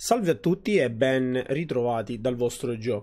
Salve a tutti e ben ritrovati dal vostro Joe.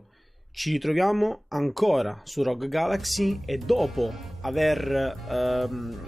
Ci ritroviamo ancora su Rogue Galaxy e dopo aver ehm,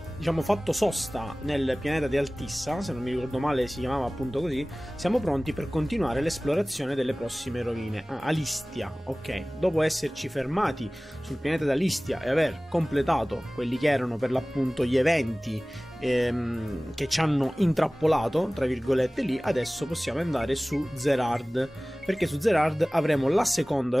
diciamo, fatto sosta nel pianeta di Altissa, se non mi ricordo male si chiamava appunto così, siamo pronti per continuare l'esplorazione delle prossime rovine. Ah, Alistia, ok. Dopo esserci fermati sul pianeta di Alistia e aver completato quelli che erano per l'appunto gli eventi ehm, che ci hanno intrappolato, tra virgolette, lì, adesso possiamo andare su Zerard, perché su Zerard avremo la seconda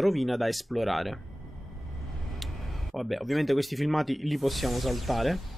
rovina da esplorare. Vabbè, ovviamente questi filmati li possiamo saltare.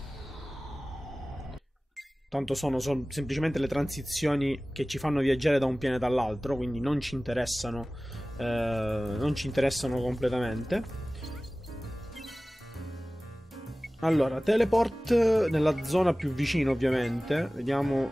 Tanto sono, sono, semplicemente le transizioni che ci fanno viaggiare da un pianeta all'altro, quindi non ci interessano, eh, non ci interessano completamente. Allora, teleport nella zona più vicina ovviamente, vediamo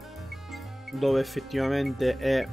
dove effettivamente è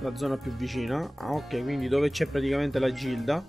la zona più vicina. Ah ok, quindi dove c'è praticamente la gilda,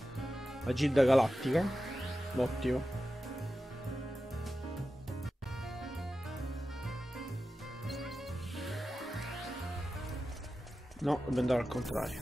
la gilda galattica, ottimo. No, devo andare al contrario.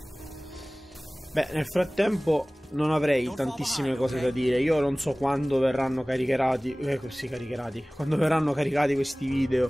Beh, nel frattempo non avrei tantissime cose da dire. Io non so quando verranno caricati. Eh, sì, caricati. Quando verranno caricati questi video.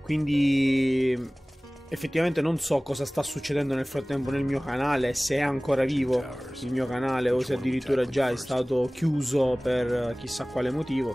Quindi. Effettivamente non so cosa sta succedendo nel frattempo nel mio canale, se è ancora vivo il mio canale o se addirittura già è stato chiuso per chissà quale motivo.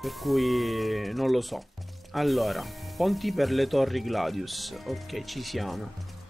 Per cui non lo so. Allora, ponti per le torri Gladius. Ok, ci siamo.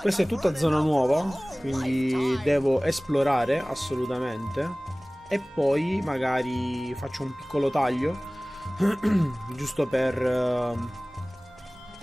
Questa è tutta zona nuova, quindi devo esplorare assolutamente. E poi magari faccio un piccolo taglio, giusto per, uh,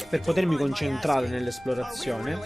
per potermi concentrare nell'esplorazione.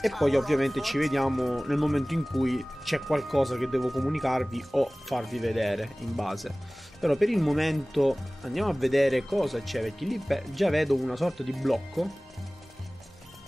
E poi ovviamente ci vediamo nel momento in cui c'è qualcosa che devo comunicarvi o farvi vedere in base. Però per il momento andiamo a vedere cosa c'è, perché lì già vedo una sorta di blocco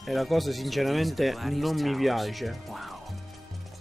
e la cosa sinceramente non mi piace.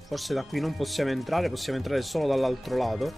Forse da qui non possiamo entrare, possiamo entrare solo dall'altro lato.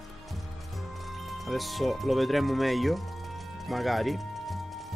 Adesso lo vedremo meglio, magari.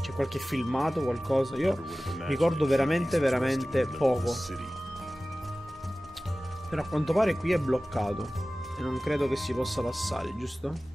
C'è qualche filmato, qualcosa. Io ricordo veramente, veramente poco. Però a quanto pare qui è bloccato. E non credo che si possa passare, giusto?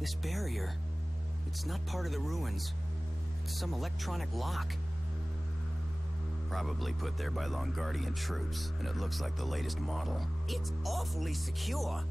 This barrier, it's not part of the ruins. It's some electronic lock. Probably put there by Longardian troops, and it looks like the latest model. It's awfully secure.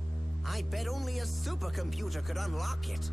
I bet only a supercomputer could unlock it.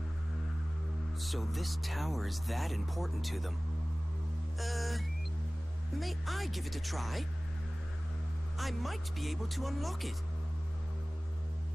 So this tower is that important to them? Uh, may I give it a try? I might be able to unlock it.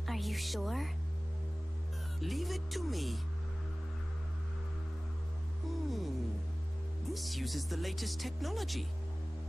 Are you sure? Leave it to me. Hmm. This uses the latest technology.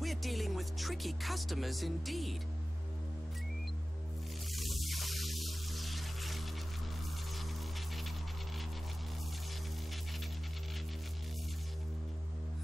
We're dealing with tricky customers indeed.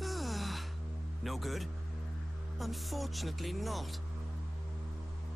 no good? Unfortunately not.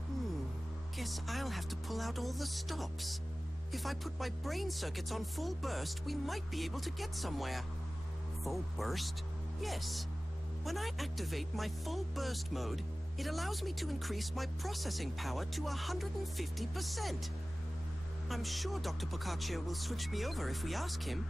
Hmm. Guess I'll have to pull out all the stops. If I put my brain circuits on full burst, we might be able to get somewhere. Full burst? Yes. When I activate my full burst mode, it allows me to increase my processing power to 150%. I'm sure Dr. Boccaccio will switch me over if we ask him.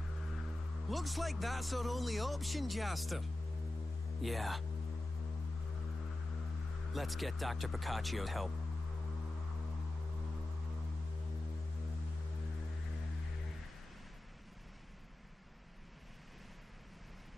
Looks like that's our only option, Jaster. Yeah. Let's get Dr. Boccaccio's help.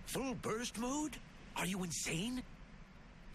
Full burst mode? Are you insane?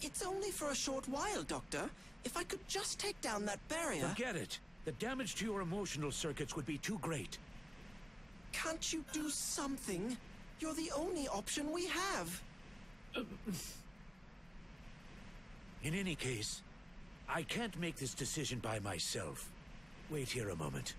It's only for a short while, Doctor. If I could just take down that barrier... Forget it. The damage to your emotional circuits would be too great. Can't you do something? You're the only option we have. In any case, I can't make this decision by myself. Wait here a moment.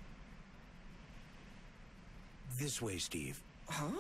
This way, Steve. Huh?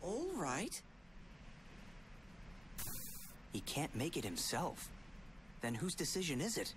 All right. He can't make it himself. Then whose decision is it?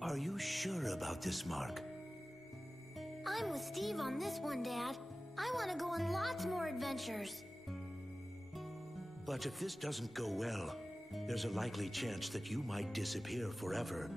Are you sure about this, Mark? I'm with Steve on this one, Dad. I want to go on lots more adventures. But if this doesn't go well, there's a likely chance that you might disappear forever.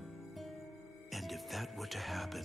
And if that were to happen,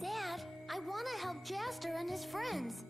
Dad, I want to help Jaster and his friends.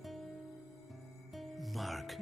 Mark,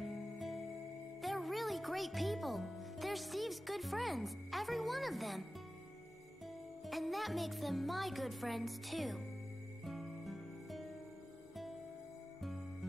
They're really great people. They're Steve's good friends, every one of them. And that makes them my good friends, too.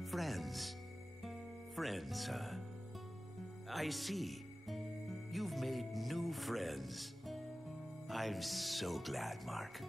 friends. Friends, huh? I see. You've made new friends. I'm so glad, Mark.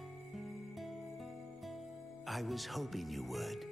I was hoping you would.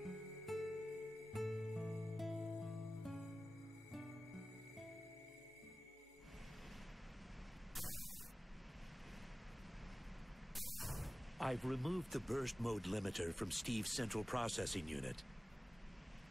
I've removed the burst mode limiter from Steve's central processing unit.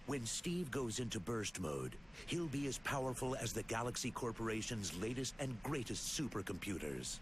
When Steve goes into burst mode, he'll be as powerful as the Galaxy Corporation's latest and greatest supercomputers.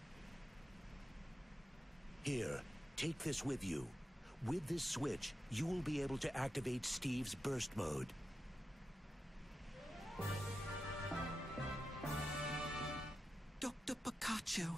Here, take this with you. With this switch, you will be able to activate Steve's burst mode. Dr. Picacho,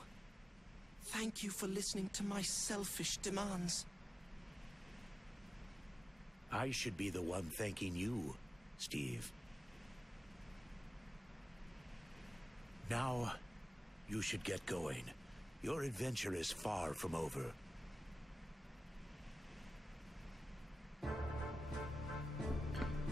thank you for listening to my selfish demands. I should be the one thanking you, Steve. Now, you should get going. Your adventure is far from over.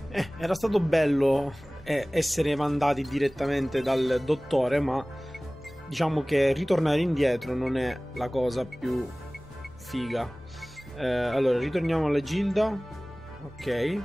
Eh, era stato bello eh, essere mandati direttamente dal dottore, ma diciamo che ritornare indietro non è la cosa più figa. Eh, allora, ritorniamo alla Gilda. Ok.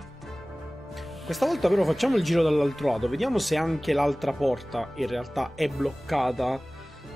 Questa volta però facciamo il giro dall'altro lato, vediamo se anche l'altra porta in realtà è bloccata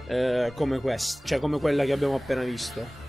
eh, come questa, cioè come quella che abbiamo appena visto.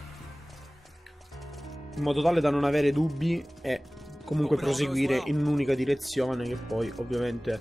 In modo tale da non avere dubbi e comunque proseguire in un'unica direzione che poi ovviamente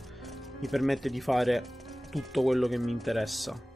mi permette di fare tutto quello che mi interessa.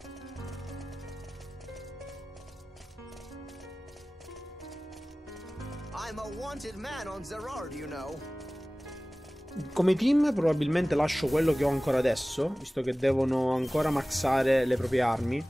Come team probabilmente lascio quello che ho ancora adesso, visto che devono ancora maxare le proprie armi.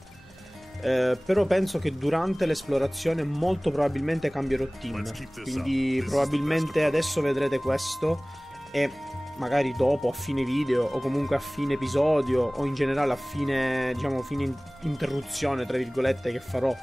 Eh, però penso che durante l'esplorazione molto probabilmente cambierò team. Quindi probabilmente adesso vedrete questo e magari dopo, a fine video o comunque a fine episodio o in generale a fine, diciamo, fine in- interruzione, tra virgolette, che farò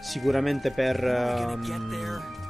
sicuramente per... ehm,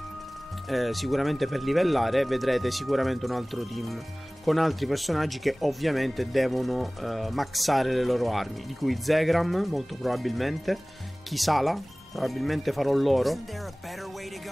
eh, sicuramente per livellare vedrete sicuramente un altro team con altri personaggi che ovviamente devono eh, maxare le loro armi di cui Zegram molto probabilmente Kisala probabilmente farò loro.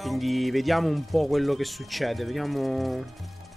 Quindi vediamo un po' quello che succede vediamo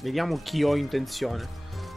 vediamo chi ho intenzione.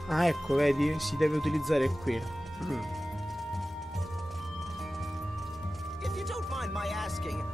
Ah ecco vedi si deve utilizzare qui. Mm,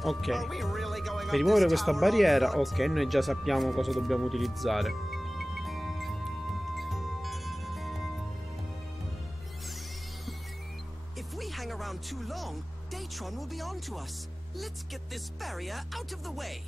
ok per rimuovere questa barriera ok noi già sappiamo cosa dobbiamo utilizzare If we hang around too long, Datron will be on to us. Let's get this barrier out of the way.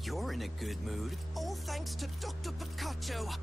You're in a good mood. All thanks to Dr. Picacho.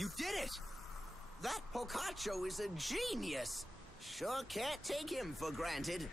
You did it! That Pocaccio is a genius. Sure can't take him for granted.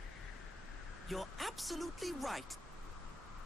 You're absolutely right.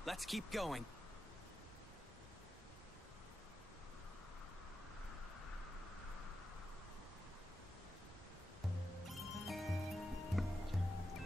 Let's keep going.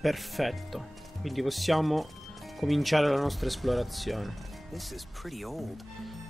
Perfetto. Quindi possiamo cominciare la nostra esplorazione.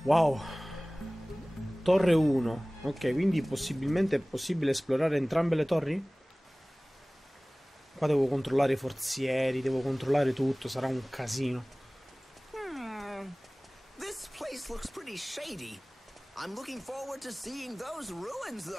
Wow. Torre 1. Ok, quindi possibilmente è possibile esplorare entrambe le torri? Qua devo controllare i forzieri, devo controllare tutto, sarà un casino. Hmm. This place looks pretty shady. I'm looking forward to seeing those ruins.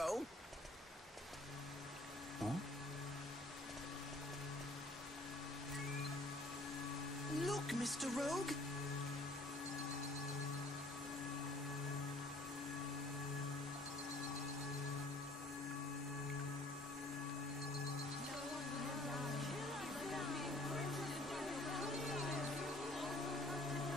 Look, Mr. Rogue.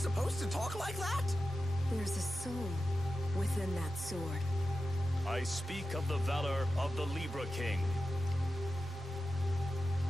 Supposed to talk like that? There's a soul within that sword. I speak of the valor of the Libra King.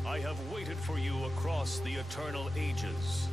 I have waited for you across the eternal ages.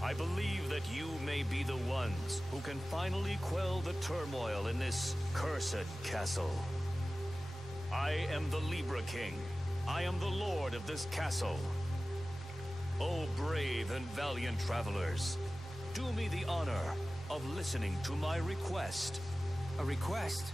I believe that you may be the ones who can finally quell the turmoil in this cursed castle. I am the Libra King. I am the lord of this castle. O brave and valiant travelers, do me the honor of listening to my request. A request?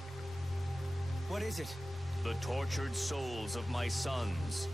What is it? The tortured souls of my sons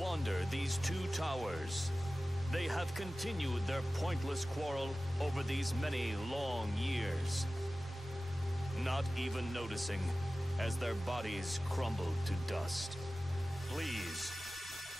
wander these two towers. They have continued their pointless quarrel over these many long years. Not even noticing as their bodies crumble to dust. Please,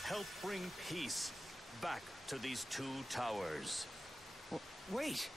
help bring peace back to these two towers. W- wait!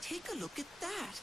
Take a look at that.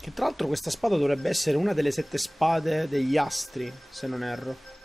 Che tra l'altro questa spada dovrebbe essere una delle sette spade degli astri, se non erro.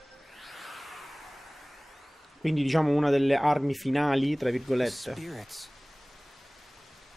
Quindi diciamo una delle armi finali, tra virgolette. Spirits.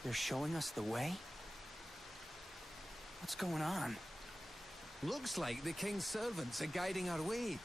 They're showing us the way? What's going on? Looks like the king's servants are guiding our way.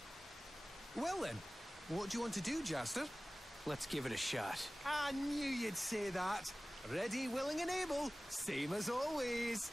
Well then, what do you want to do, Jaster? Let's give it a shot. I knew you'd say that. Ready, willing, and able, same as always.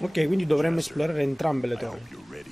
Ok, quindi dovremmo esplorare entrambe le I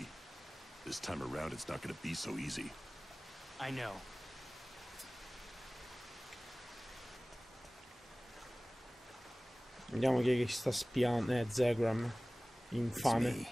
This time around, it's not going to be so easy. I know. Vediamo chi è che ci sta spiando. Eh, Zegram. It's Infame. me.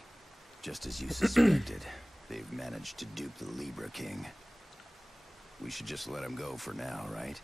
Just as you suspected, they've managed to dupe the Libra King. We should just let him go for now, right?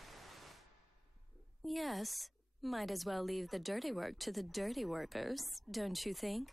Yes, might as well leave the dirty work to the dirty workers, don't you think?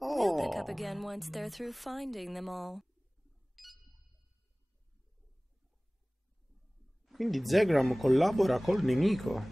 They'll pick up Oh, again once they're through finding them all. quindi Zegram collabora col nemico.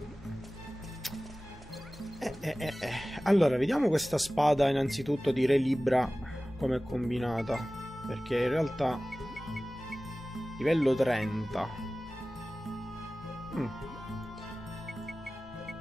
Eh, eh, eh, eh. Allora, vediamo questa spada innanzitutto di Re Libra come è combinata. Perché in realtà... Livello 30. Mm.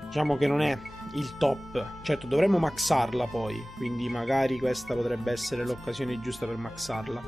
Diciamo che non è il top. Certo, dovremmo maxarla poi. Quindi magari questa potrebbe essere l'occasione giusta per maxarla.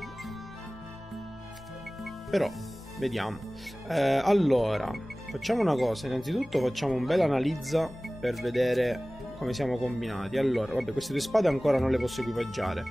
Però, vediamo. Eh, allora, facciamo una cosa. Innanzitutto facciamo un bel analizza per vedere come siamo combinati. Allora, vabbè, queste due spade ancora non le posso equipaggiare.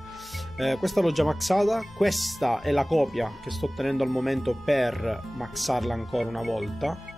Eh, questa l'ho già maxata. Questa è la copia che sto ottenendo al momento per maxarla ancora una volta.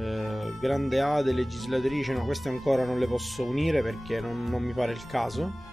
Eh, grande Ade, legislatrice, no, queste ancora non le posso unire perché non, non mi pare il caso.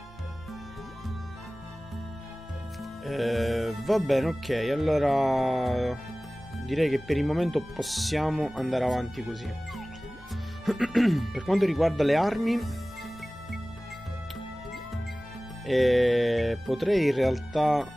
Eh, va bene, ok, allora direi che per il momento possiamo andare avanti così. per quanto riguarda le armi, eh, potrei in realtà...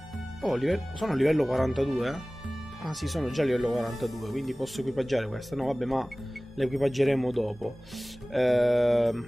Oh, livello... sono a livello 42, eh? Ah sì, sono già livello 42, quindi posso equipaggiare questa. No, vabbè, ma le equipaggeremo dopo. Ehm...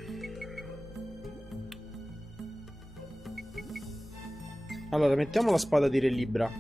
Allora, mettiamo la spada di Re Libra.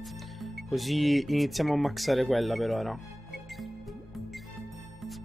Così iniziamo a maxare quella per ora.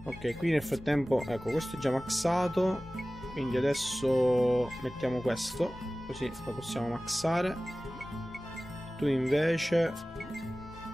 Ok, qui nel frattempo, ecco, questo è già maxato. Quindi adesso mettiamo questo. Così lo possiamo maxare. Tu invece...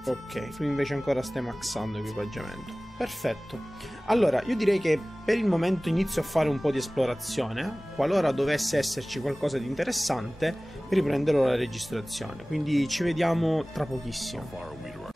Ok, tu invece ancora stai maxando equipaggiamento. Perfetto. Allora, io direi che per il momento inizio a fare un po' di esplorazione. Qualora dovesse esserci qualcosa di interessante, riprenderò la registrazione. Quindi ci vediamo tra pochissimo. Oh!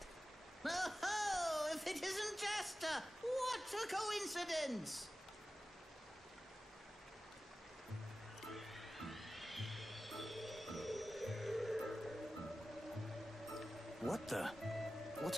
What the?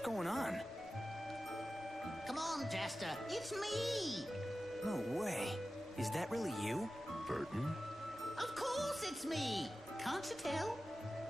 What's going on? Come on, Jester, it's me! No way. Is that really you? Burton? Of course it's me! Can't you tell?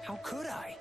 How could I?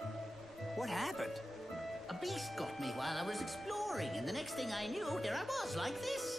What happened? A beast got me while I was exploring, and the next thing I knew, here I was, like this.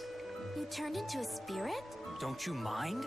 You turned into a spirit? Don't you mind?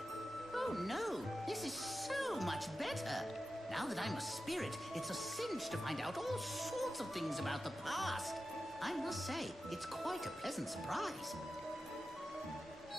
Oh no, this is so much better. Now that I'm a spirit, it's a cinch to find out all sorts of things about the past. I must say, it's quite a pleasant surprise.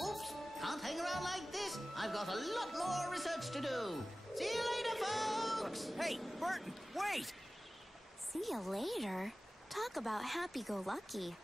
Oops, can't hang around like this. I've got a lot more research to do. See you later, folks! Hey, Burton, wait! See you later. Talk about happy-go-lucky.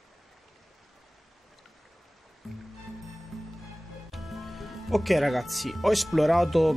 Ok ragazzi, ho esplorato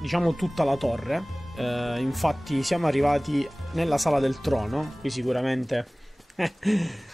diciamo tutta la torre, eh, infatti siamo arrivati nella sala del trono, qui sicuramente me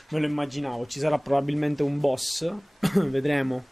lo immaginavo, ci sarà probabilmente un boss, vedremo,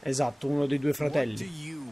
esatto, uno dei due fratelli,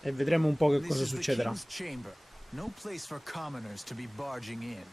e vedremo un po' che cosa succederà. No place for commoners to be barging in.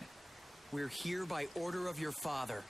We're here by order of your father,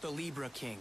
the Libra King.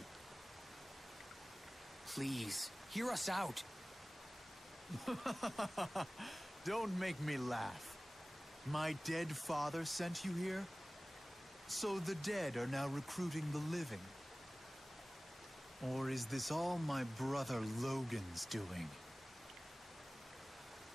Please, hear us out. Don't make me laugh. My dead father sent you here? So the dead are now recruiting the living? Or is this all my brother Logan's doing?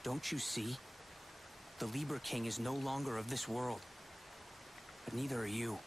Don't you see? The Libra King is no longer of this world. But neither are you.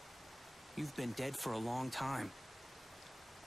You've been dead for a long time.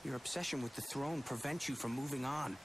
Your obsession with the throne prevents you from moving on.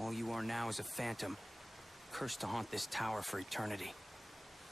All you are now is a phantom, cursed to haunt this tower for eternity.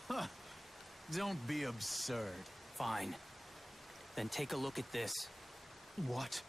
Huh. Don't be absurd. Fine. Then take a look at this. What?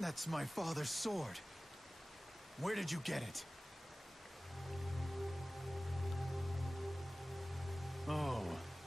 That's my father's sword. Where did you get it? Oh,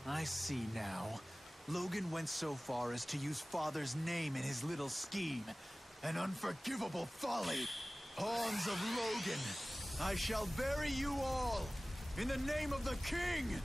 I see now. Logan went so far as to use father's name in his little scheme. An unforgivable folly. Pawns of Logan, I shall bury you all in the name of the king!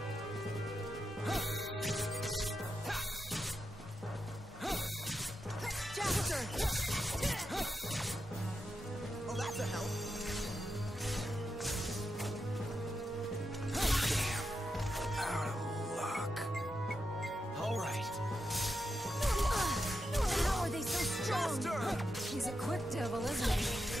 He's a quick devil, isn't he?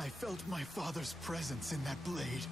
I felt my father's presence in that blade.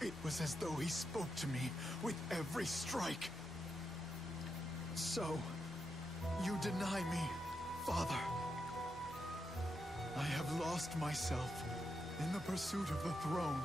It was as though he spoke to me with every strike. So, you deny me, father. I have lost myself in the pursuit of the throne.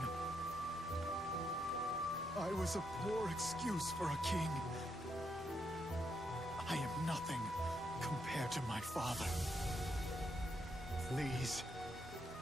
I was a poor excuse for a king. I am nothing compared to my father. Please,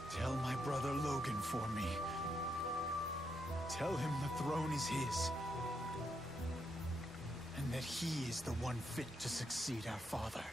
tell my brother Logan for me. Tell him the throne is his. And that he is the one fit to succeed our father.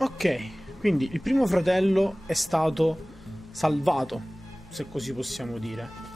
Ok, quindi il primo fratello è stato salvato, se così possiamo dire.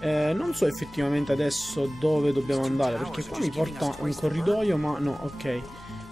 Eh, non so effettivamente adesso dove dobbiamo andare, perché qua mi porta un corridoio, ma no, ok.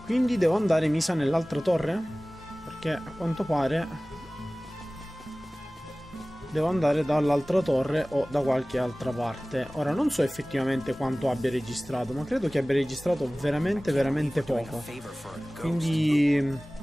Quindi devo andare, mi sa, nell'altra torre? Perché a quanto pare devo andare dall'altra torre o da qualche altra parte. Ora non so effettivamente quanto abbia registrato, ma credo che abbia registrato veramente veramente poco. Quindi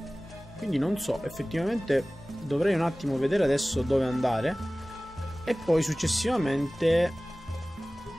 quindi non so, effettivamente dovrei un attimo vedere adesso dove andare e poi successivamente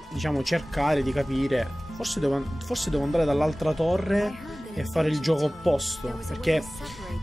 diciamo cercare di capire forse devo, forse devo andare dall'altra torre e fare il gioco opposto perché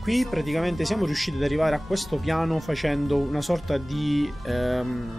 qui praticamente siamo riusciti ad arrivare a questo piano facendo una sorta di ehm,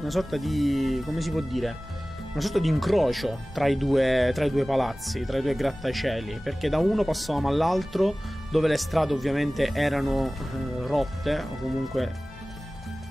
una sorta di come si può dire? Una sorta di incrocio tra i, due, tra i due palazzi, tra i due grattacieli, perché da uno passavamo all'altro dove le strade ovviamente erano eh, rotte o comunque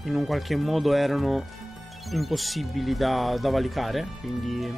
in un qualche modo erano impossibili da, da valicare, quindi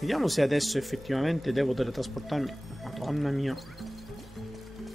vediamo se adesso effettivamente devo teletrasportarmi. Madonna mia.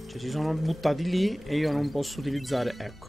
Cioè si sono buttati lì e io non posso utilizzare, ecco.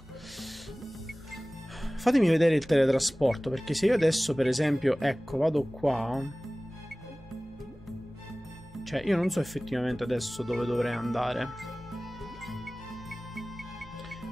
Fatemi vedere il teletrasporto, perché se io adesso, per esempio, ecco, vado qua... Cioè, io non so effettivamente adesso dove dovrei andare.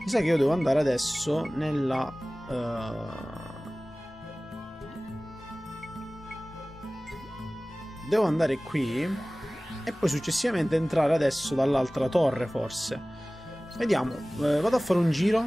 Mi sa che io devo andare adesso nella... Uh... Devo andare qui e poi successivamente entrare adesso dall'altra torre, forse. Vediamo, eh, vado a fare un giro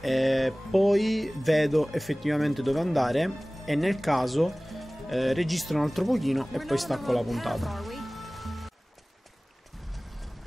eh, poi vedo effettivamente dove andare e nel caso eh, registro un altro pochino e poi stacco la puntata.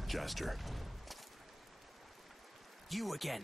Jaster. You again.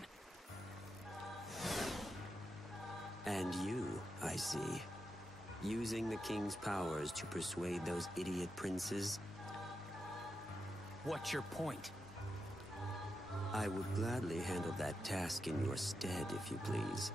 And you, I see. Using the king's powers to persuade those idiot princes? What's your point? I would gladly handle that task in your stead, if you please.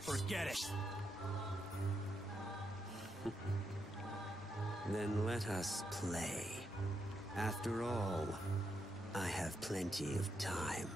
Forget it. then let us play. After all, I have plenty of time.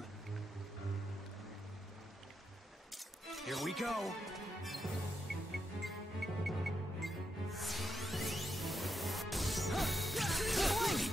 Here we go!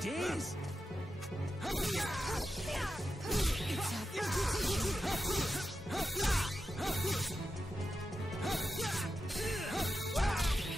Days.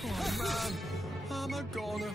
Oh man, I'm a goner.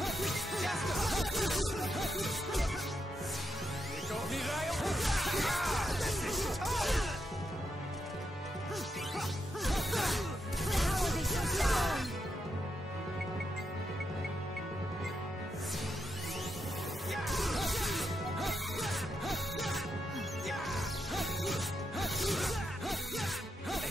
Let's.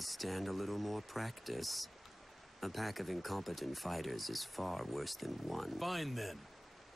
Could stand a little more practice. A pack of incompetent fighters is far worse than one. Fine then.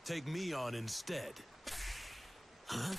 Take me on instead. Huh?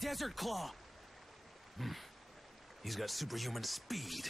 Desert Claw! Hmm. He's got superhuman speed.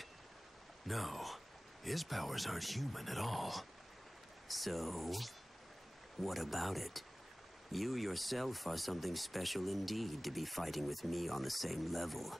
No, his powers aren't human at all. So, what about it? You yourself are something special indeed to be fighting with me on the same level.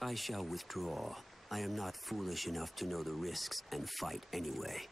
I shall withdraw. I am not foolish enough to know the risks and fight anyway.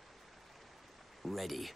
Ready.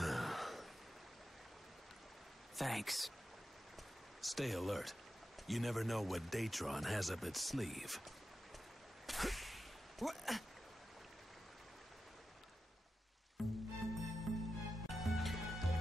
Thanks. Stay alert. You never know what Datron has up its sleeve.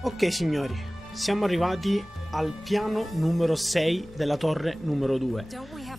Ok signori, siamo arrivati al piano numero 6 della torre numero 2.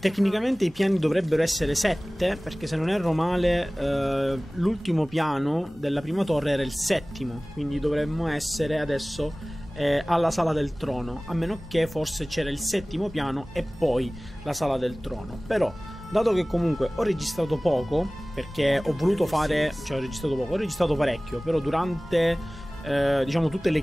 Tecnicamente i piani dovrebbero essere 7 perché se non erro male eh, l'ultimo piano della prima torre era il settimo, quindi dovremmo essere adesso eh, alla sala del trono, a meno che forse c'era il settimo piano e poi la sala del trono. Però dato che comunque ho registrato poco perché ho voluto fare, cioè ho registrato poco, ho registrato parecchio, però durante eh, diciamo tutte le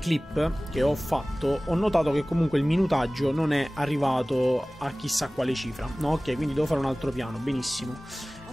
clip che ho fatto ho notato che comunque il minutaggio non è arrivato a chissà quale cifra no? Ok quindi devo fare un altro piano benissimo.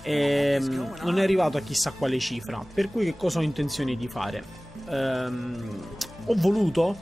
E, ehm, non è arrivato a chissà quale cifra per cui che cosa ho intenzione di fare? Ehm, ho voluto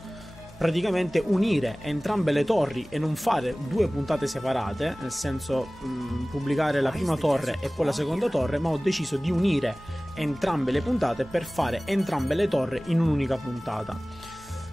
praticamente unire entrambe le torri e non fare due puntate separate, nel senso mh, pubblicare la prima torre e poi la seconda torre, ma ho deciso di unire entrambe le puntate per fare entrambe le torri in un'unica puntata.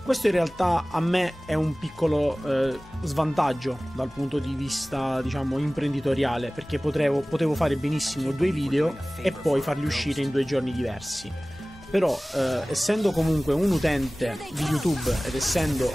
Questo in realtà a me è un piccolo eh, svantaggio dal punto di vista, diciamo, imprenditoriale, perché potevo, potevo fare benissimo due video e poi farli uscire in due giorni diversi però eh, essendo comunque un utente di YouTube ed essendo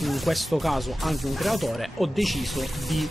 in questo caso anche un creatore ho deciso di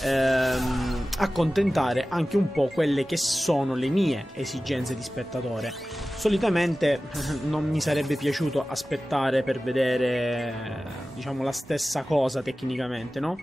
ehm, accontentare anche un po' quelle che sono le mie esigenze di spettatore solitamente non mi sarebbe piaciuto aspettare per vedere diciamo la stessa cosa tecnicamente no?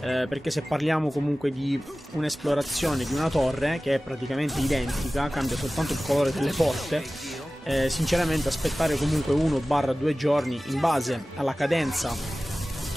Eh, perché se parliamo comunque di un'esplorazione di una torre che è praticamente identica cambia soltanto il colore delle porte eh, sinceramente aspettare comunque 1-2 giorni in base alla cadenza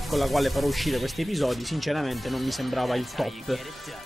con la quale farò uscire questi episodi sinceramente non mi sembrava il top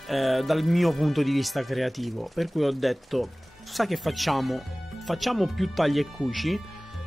eh, dal mio punto di vista creativo. Per cui ho detto sa che facciamo? Facciamo più tagli e cuci?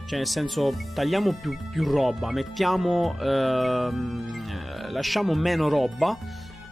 Cioè nel senso tagliamo più, più roba mettiamo ehm, lasciamo meno roba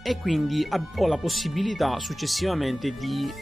e quindi ho la possibilità successivamente di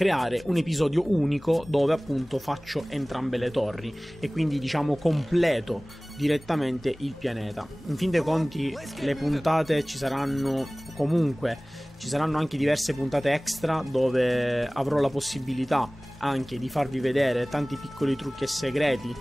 creare un episodio unico dove appunto faccio entrambe le torri e quindi diciamo completo direttamente il pianeta. In fin dei conti le puntate ci saranno comunque, ci saranno anche diverse puntate extra dove avrò la possibilità anche di farvi vedere tanti piccoli trucchi e segreti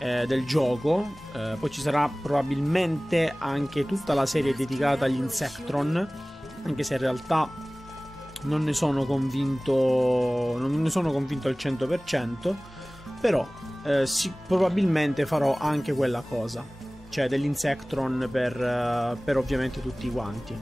eh, del gioco. Eh, poi ci sarà probabilmente anche tutta la serie dedicata agli Insectron, anche se in realtà non ne sono convinto non ne sono convinto al 100% però eh, sì, probabilmente farò anche quella cosa cioè dell'Insectron per, uh, per ovviamente tutti quanti.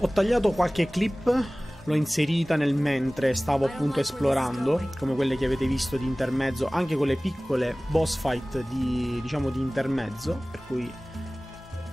Ho tagliato qualche clip, l'ho inserita nel mentre stavo appunto esplorando, come quelle che avete visto di intermezzo, anche con le piccole boss fight di, diciamo, di intermezzo, per cui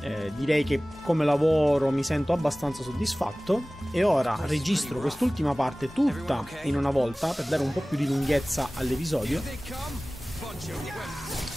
eh, direi che come lavoro mi sento abbastanza soddisfatto. E ora registro quest'ultima parte tutta in una volta per dare un po' più di lunghezza all'episodio.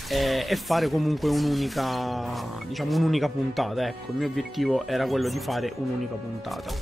E, e fare comunque un'unica diciamo un'unica puntata ecco. Il mio obiettivo era quello di fare un'unica puntata.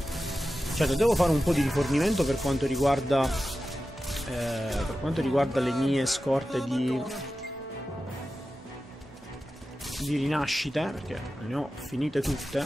Certo devo fare un po' di rifornimento per quanto riguarda eh, per quanto riguarda le mie scorte di di rinascite perché ne ho finite tutte.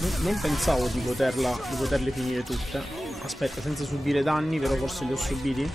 Non, non pensavo di, poterla, di poterle finire tutte. Aspetta senza subire danni però forse li ho subiti?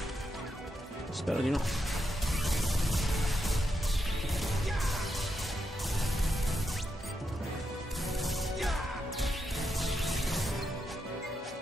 Spero di no.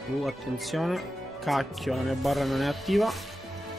Uh attenzione. Cacchio la mia barra non è attiva.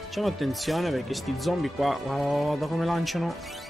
Facciamo attenzione perché sti zombie qua guarda come lanciano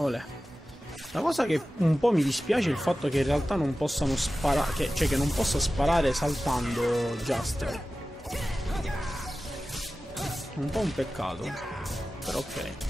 Olè. La cosa che un po' mi dispiace è il fatto che in realtà non possano sparare, cioè che non possa sparare saltando Juster. Un po' un peccato, però ok.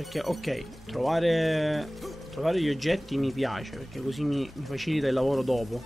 Perché ok, trovare, trovare gli oggetti mi piace, perché così mi, mi facilita il lavoro dopo.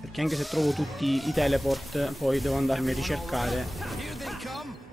Perché anche se trovo tutti i teleport, poi devo andarmi a ricercare.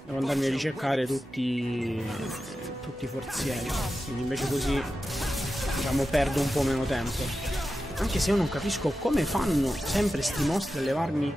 Devo andarmi a ricercare tutti, tutti i forzieri. Quindi invece così, diciamo, perdo un po' meno tempo. Anche se io non capisco come fanno sempre sti mostri a levarmi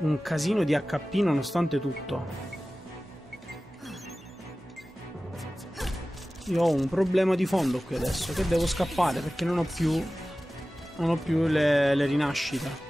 un casino di HP nonostante tutto. Io ho un problema di fondo qui adesso, che devo scappare perché non ho più, non ho più le, le rinascite.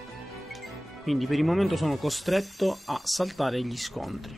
Quindi per il momento sono costretto a saltare gli scontri.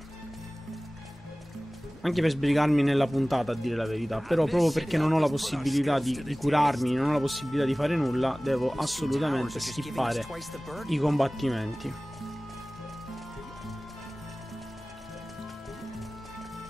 Anche per sbrigarmi nella puntata a dire la verità. Però proprio perché non ho la possibilità di, di curarmi, non ho la possibilità di fare nulla, devo assolutamente skippare i combattimenti.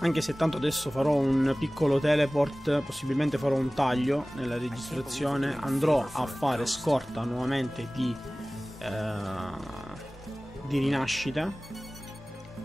Anche se tanto adesso farò un piccolo teleport, possibilmente farò un taglio nella registrazione, andrò a fare scorta nuovamente di, eh, di rinascita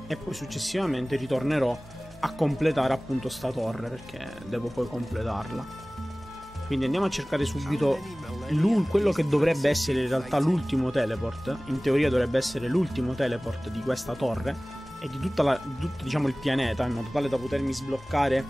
e poi successivamente ritornerò a completare appunto sta torre perché devo poi completarla. Quindi andiamo a cercare subito quello che dovrebbe essere in realtà l'ultimo teleport. In teoria dovrebbe essere l'ultimo teleport di questa torre e di, la, di tutto diciamo, il pianeta in modo tale da potermi sbloccare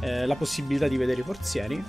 eh, la possibilità di vedere i forzieri.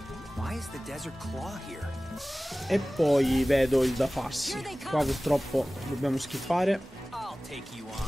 E poi vedo il da farsi. Qua purtroppo dobbiamo skippare.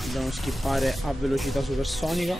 Dobbiamo skippare a velocità supersonica.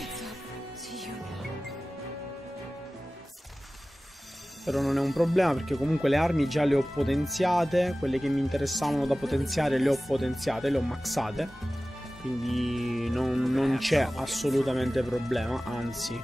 Però non è un problema perché comunque le armi già le ho potenziate. Quelle che mi interessavano da potenziare le ho potenziate, le ho maxate quindi non, non c'è assolutamente problema, anzi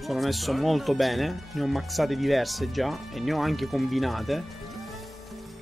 sono messo molto bene, ne ho maxate diverse già e ne ho anche combinate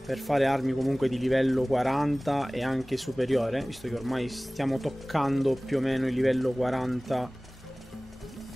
per fare armi comunque di livello 40 e anche superiore, visto che ormai stiamo toccando più o meno il livello 40,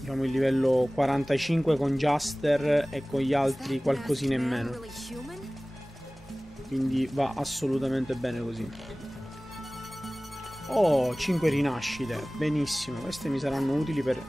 diciamo il livello 45 con Juster e con gli altri qualcosina in meno. Quindi va assolutamente bene così. Oh, 5 rinascite. Benissimo. Queste mi saranno utili per,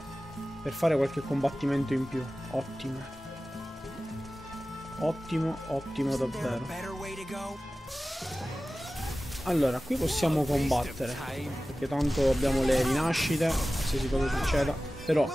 per fare qualche combattimento in più. Ottimo. Ottimo, ottimo davvero. Allora, qui possiamo combattere. Perché tanto abbiamo le rinascite. Se si cosa succeda. Però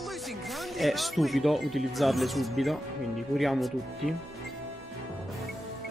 è stupido utilizzarle subito, quindi curiamo tutti.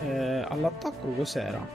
Eh, all'attacco cos'era?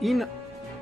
In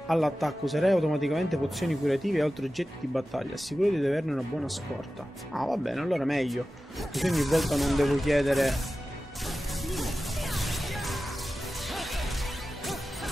all'attacco userei automaticamente pozioni curative e altri oggetti di battaglia. Assicurati di averne una buona scorta. Ah, va bene, allora meglio. Così ogni volta non devo chiedere...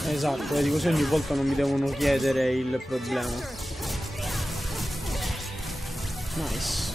Esatto, vedi, così ogni volta non mi devono chiedere il problema. Nice.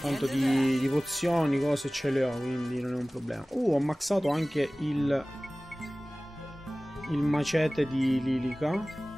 Tanto di, di pozioni, cose ce le ho, quindi non è un problema. Uh, ho maxato anche il il macete di Lilica.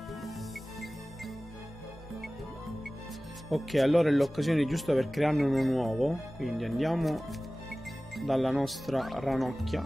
Ok, allora è l'occasione giusta per crearne uno nuovo. Quindi andiamo dalla nostra ranocchia.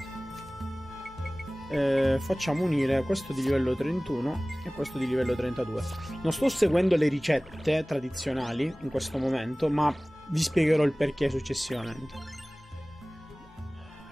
Eh, facciamo unire questo di livello 31 e questo di livello 32. Non sto seguendo le ricette tradizionali in questo momento, ma vi spiegherò il perché successivamente.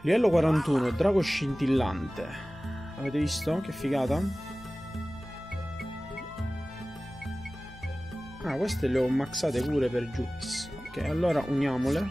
Livello 41, drago scintillante. Avete visto? Che figata? Ah, queste le ho maxate pure per Jukis. Ok, allora uniamole.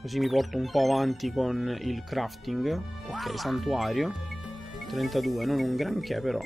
Così mi porto un po' avanti con il crafting. Ok, santuario. 32, non un granché però.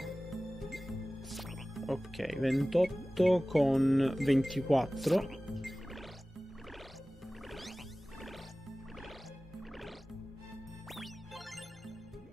Ok, 28 con 24.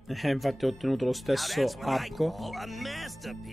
Eh, infatti ho ottenuto lo stesso arco.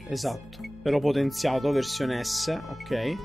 Esatto, però potenziato, versione S, ok.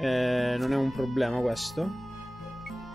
Eh, non è un problema questo.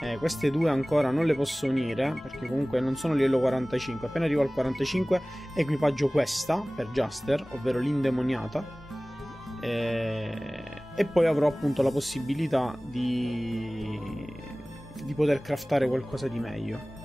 Eh, queste due ancora non le posso unire, perché comunque non sono livello 45. Appena arrivo al 45 equipaggio questa, per Juster, ovvero l'indemoniata. Eh, e poi avrò appunto la possibilità di, di poter craftare qualcosa di meglio.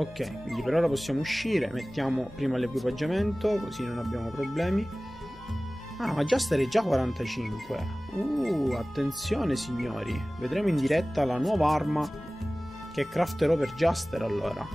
Ok, quindi per ora possiamo uscire, mettiamo prima l'equipaggiamento, così non abbiamo problemi. Ah, ma Juster è già 45. Uh, attenzione signori, vedremo in diretta la nuova arma che crafterò per Juster allora.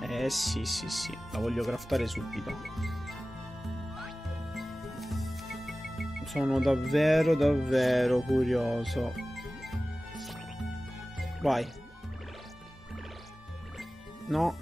Eh sì, sì, sì, la voglio craftare subito. Sono davvero, davvero curioso. Vai. No.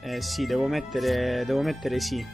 Eh sì, devo mettere, devo mettere sì.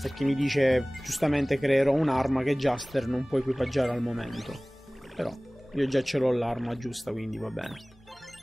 Perché mi dice, giustamente creerò un'arma che Juster non può equipaggiare al momento. Però, io già ce l'ho l'arma giusta, quindi va bene.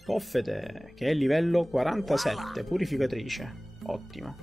Poffete, che è livello 47, purificatrice. Ottimo.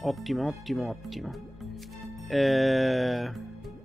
Ottimo, ottimo, ottimo. Eh,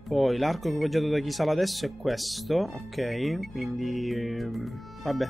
poi l'arco equipaggiato da Kisala adesso è questo, ok, quindi... Ehm, vabbè.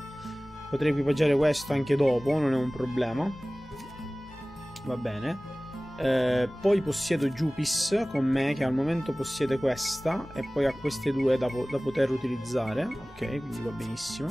Potrei equipaggiare questo anche dopo, non è un problema. Va bene. Eh, poi possiedo Jupis con me, che al momento possiede questa, e poi ha queste due da, po da poter utilizzare. Ok, quindi va benissimo.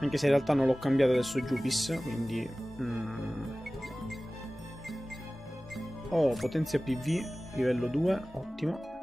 Anche se in realtà non l'ho cambiato adesso Jupis, quindi... Mm. Oh, potenzia PV, livello 2, ottimo.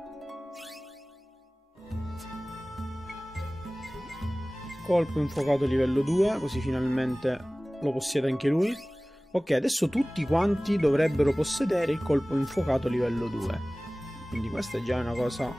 Colpo infuocato livello 2, così finalmente lo possiede anche lui. Ok, adesso tutti quanti dovrebbero possedere il colpo infuocato livello 2. Quindi questa è già una cosa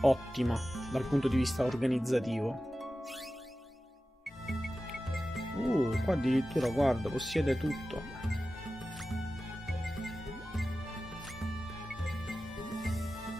ottima dal punto di vista organizzativo. Uh, qua addirittura, guarda, possiede tutto.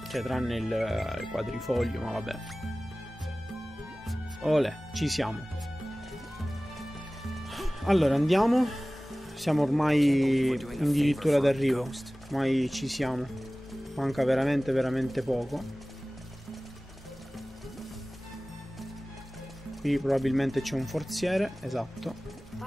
Cioè, tranne il, il quadrifoglio, ma vabbè. Ole, ci siamo. Allora, andiamo. Siamo ormai addirittura d'arrivo. Ormai ci siamo. Manca veramente, veramente poco. Qui probabilmente c'è un forziere, esatto.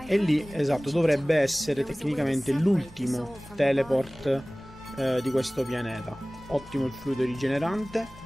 E lì, esatto, dovrebbe essere tecnicamente l'ultimo teleport eh, di questo pianeta. Ottimo il fluido rigenerante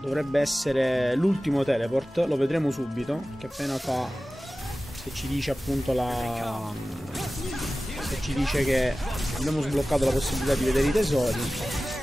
dovrebbe essere l'ultimo teleport, lo vedremo subito, che appena fa, se ci dice appunto la... se ci dice che abbiamo sbloccato la possibilità di vedere i tesori,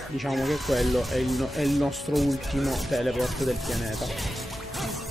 diciamo che quello è il, è il nostro ultimo teleport del pianeta.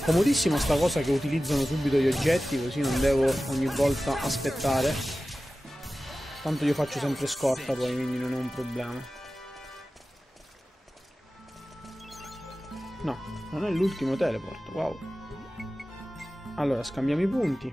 Comodissima sta cosa che utilizzano subito gli oggetti, così non devo ogni volta aspettare. Tanto io faccio sempre scorta poi, quindi non è un problema. No, non è l'ultimo teleport, wow. Allora, scambiamo i punti.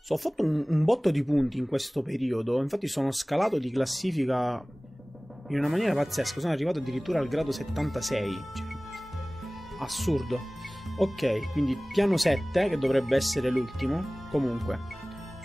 So, ho fatto un, un botto di punti in questo periodo, infatti sono scalato di classifica in una maniera pazzesca. Sono arrivato addirittura al grado 76. Cioè, assurdo. Ok, quindi piano 7, che dovrebbe essere l'ultimo. Comunque,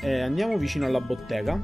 eh, andiamo vicino alla bottega.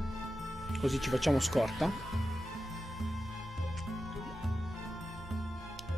Così ci facciamo scorta.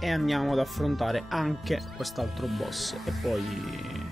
E andiamo ad affrontare anche quest'altro boss. E poi...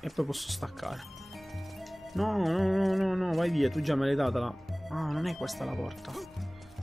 E poi posso staccare. No, no, no, no, no, vai via, tu già me l'hai data la... Ah, non è questa la porta.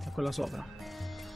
È quella sopra.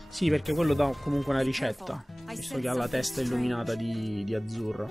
Sì, perché quello dà comunque una ricetta. Visto che ha la testa illuminata di, di azzurro.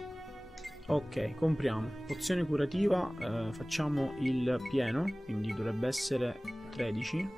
Ok, compriamo. Pozione curativa, eh, facciamo il pieno, quindi dovrebbe essere 13.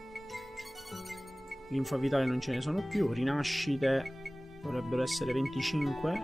Linfa vitale non ce ne sono più. Rinascite dovrebbero essere 25.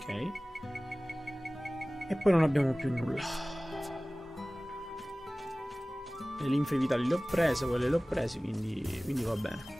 Ok. E poi non abbiamo più nulla. Le linfe vitali le ho prese, quelle le ho prese, quindi, quindi va bene.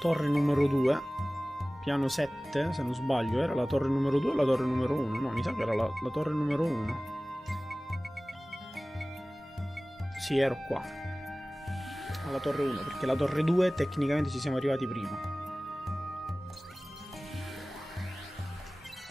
torre numero 2 piano 7 se non sbaglio era la torre numero 2 o la torre numero 1 no mi sa che era la, la torre numero 1 sì ero qua. Alla torre 1 perché la torre 2 tecnicamente ci siamo arrivati prima.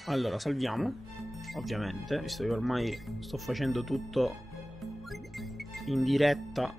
Allora salviamo. Ovviamente visto che ormai sto facendo tutto in diretta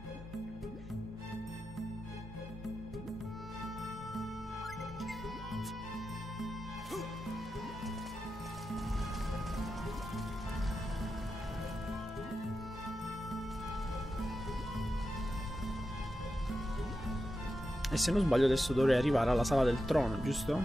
se non sbaglio adesso dovrei arrivare alla sala del trono, giusto?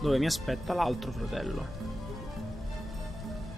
Dove mi aspetta l'altro fratello.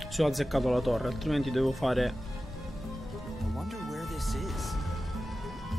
Se ho azzeccato la torre, altrimenti devo fare...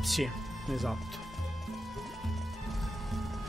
Sì, esatto.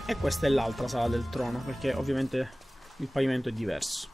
E questa è l'altra sala del trono, perché ovviamente il pavimento è diverso.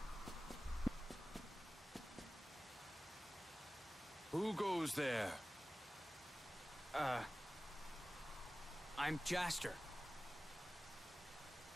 I'm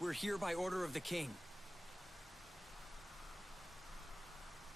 We're here by order of the king.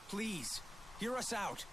Please, hear us out.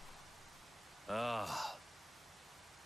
Ah,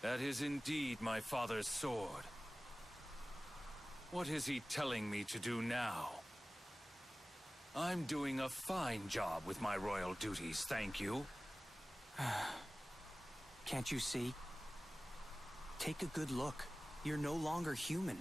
that is indeed my father's sword. What is he telling me to do now? I'm doing a fine job with my royal duties, thank you. Can't you see? Take a good look. You're no longer human.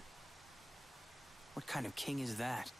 What kind of king is that?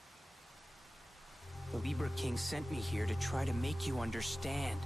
The Libra King sent me here to try to make you understand.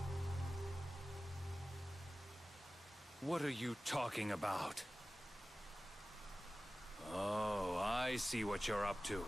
What are you talking about? Oh, I see what you're up to.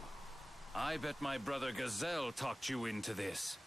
I bet my brother Gazelle talked you into this.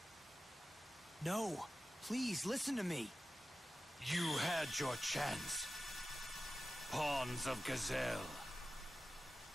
No, please listen to me. You had your chance pawns of Gazelle.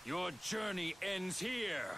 Your journey ends here.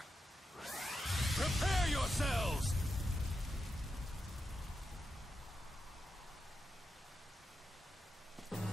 Prepare yourselves!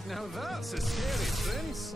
Now that's a scary prince.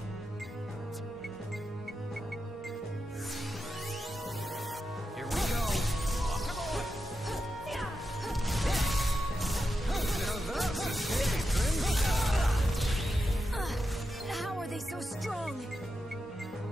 so strong!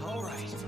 All right.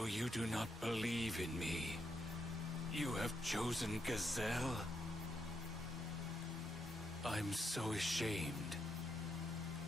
So you do not believe in me. You have chosen Gazelle? I'm so ashamed.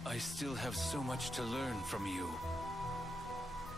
I still have so much to learn from you.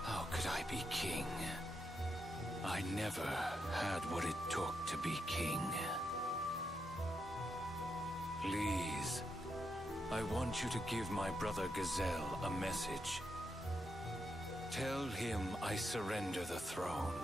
How could I be king? I never had what it took to be king. Please, I want you to give my brother Gazelle a message. Tell him I surrender the throne,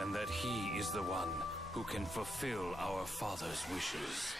and that he is the one who can fulfill our father's wishes.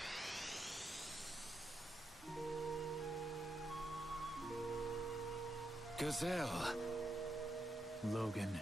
Gazelle! Logan,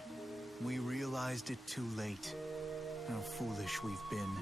we realized it too late. How foolish we've been.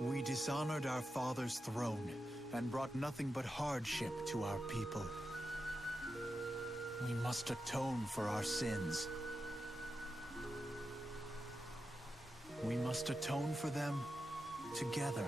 We dishonored our father's throne and brought nothing but hardship to our people. We must atone for our sins. We must atone for them together.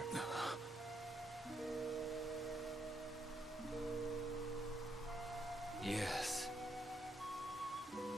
Yes.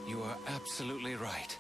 You are absolutely right.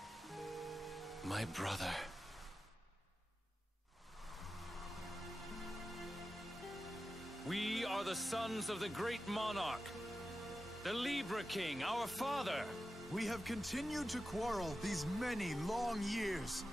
My brother. We are the sons of the great monarch, the Libra King, our father. We have continued to quarrel these many long years.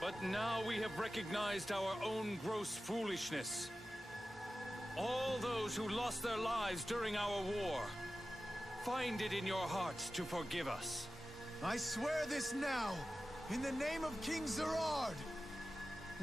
But now we have recognized our own gross foolishness. All those who lost their lives during our war, find it in your hearts to forgive us. I swear this now, in the name of King Zerard.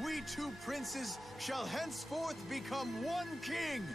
We two princes shall henceforth become one king.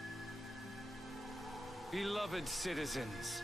Beloved citizens,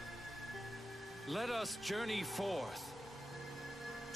let us journey forth.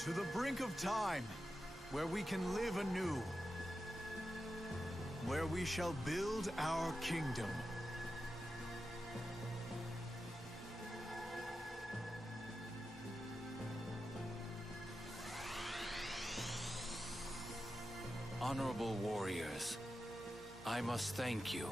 To the brink of time, where we can live anew. Where we shall build our kingdom. Honorable warriors, I must thank you.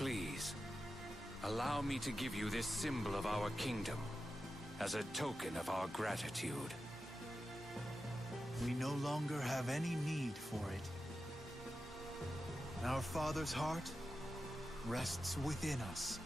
Please, allow me to give you this symbol of our kingdom as a token of our gratitude. We no longer have any need for it. Our Father's heart rests within us.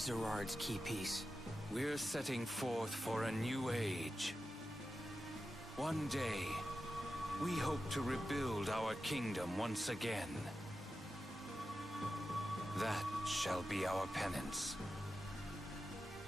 Is Zerard's key piece. We're setting forth for a new age. One day, we hope to rebuild our kingdom once again. That shall be our penance.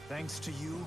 Thanks to you,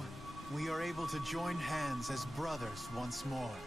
we are able to join hands as brothers once more.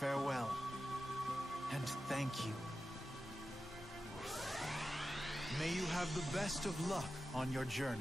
Farewell, and thank you. May you have the best of luck on your journey.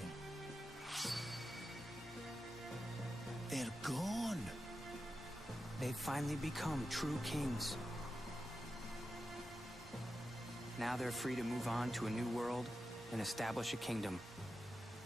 They're gone. They've finally become true kings. Now they're free to move on to a new world and establish a kingdom.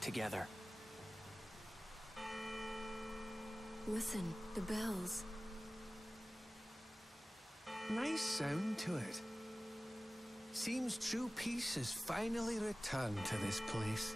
Together. Listen, the bells. Nice sound to it. Seems true peace has finally returned to this place.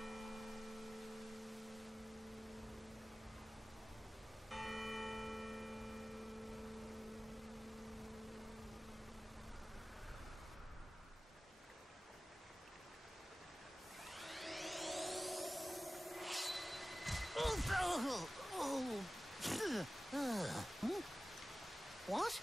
What?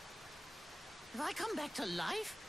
Have I come back to life?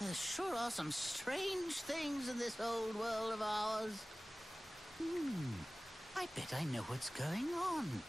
There sure are some strange things in this old world of ours. Hmm. I bet I know what's going on.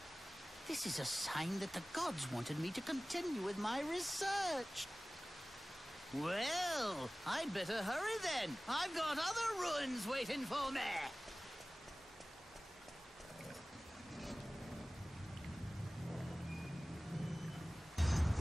This is a sign that the gods wanted me to continue with my research. Well, I'd better hurry then. I've got other ruins waiting for me.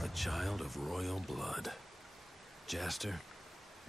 A child of royal blood. Jaster,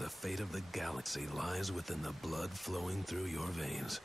The fate of the galaxy lies within the blood flowing through your veins.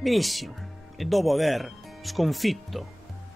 Benissimo, e dopo aver sconfitto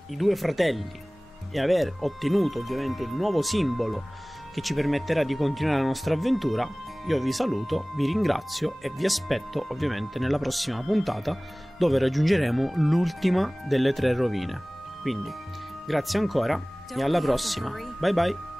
i due fratelli e aver ottenuto ovviamente il nuovo simbolo che ci permetterà di continuare la nostra avventura, io vi saluto, vi ringrazio e vi aspetto ovviamente nella prossima puntata dove raggiungeremo l'ultima delle tre rovine. Quindi, grazie ancora e alla prossima. Bye bye.